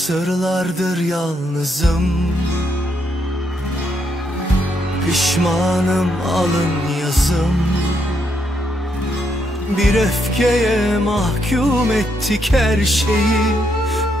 Asırlardır yalnızım. Pişmanım alın yazım. Bir öfkeye mahkum ettik her şeyi.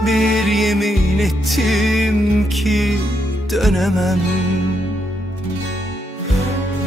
Bir yemin ettim ki dönemem.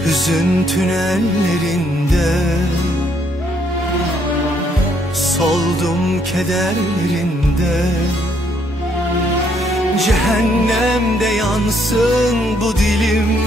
Hüzün tünellerinde Soldum kederlerinde Cehennemde yansın bu dilim.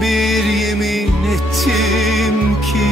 Bir yemin ettim ki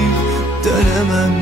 dönemem.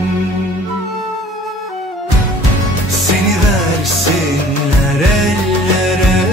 Seni versinler ellere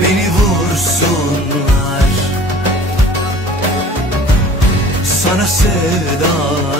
Beni vursunlar. Sana sevdanın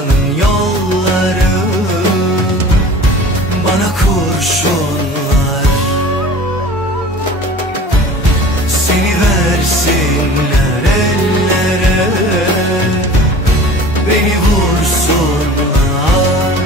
vursunlar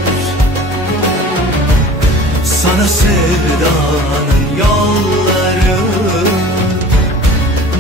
Sana sevdanın yolları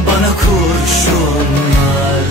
Bana kurşunlar.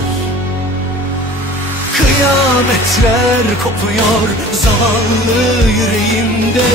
Kıyametler kopuyor zavallı yüreğimde.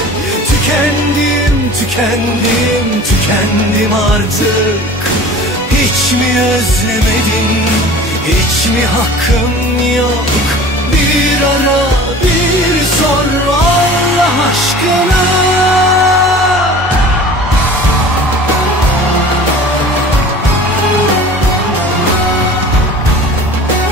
Tükendim, tükendim, tükendim artık. Hiç mi özlemedin, hiç mi hakkın yok ara, bir sor Allah aşkına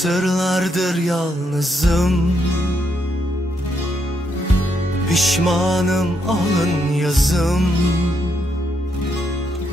Asırlardır yalnızım. Pişmanım alın yazım.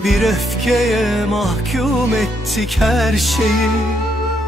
Bir öfkeye mahkum ettik her şeyi.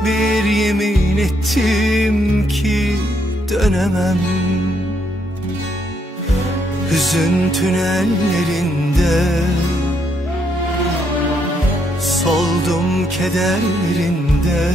Bir yemin ettim ki dönemem. Hüzün tünellerinde Soldum kederlerinde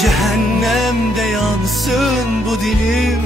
Cehennemde yansın bu dilim.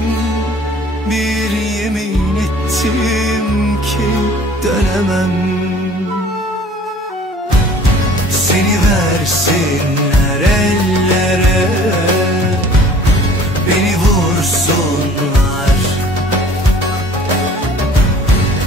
Bir yemin ettim ki dönemem. Seni versinler ellere Beni vursunlar.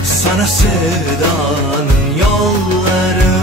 Sana sevdanın yolları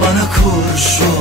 Bana kurşunlar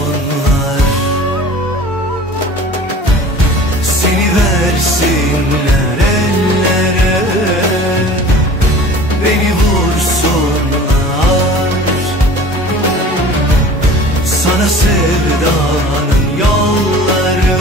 Sevdanın yolları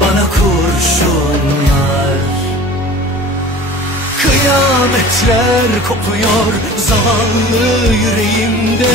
Bana kurşunlar. Kıyametler kopuyor zavallı yüreğimde.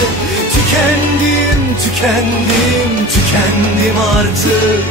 Tükendim, tükendim, tükendim artık.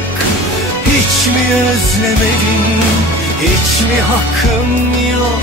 Hiç mi özlemedin, hiç mi hakkım yok?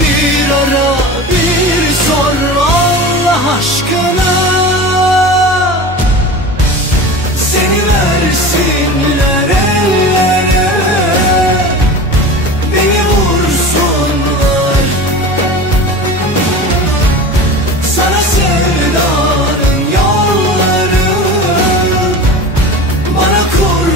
Bir ara, bir sor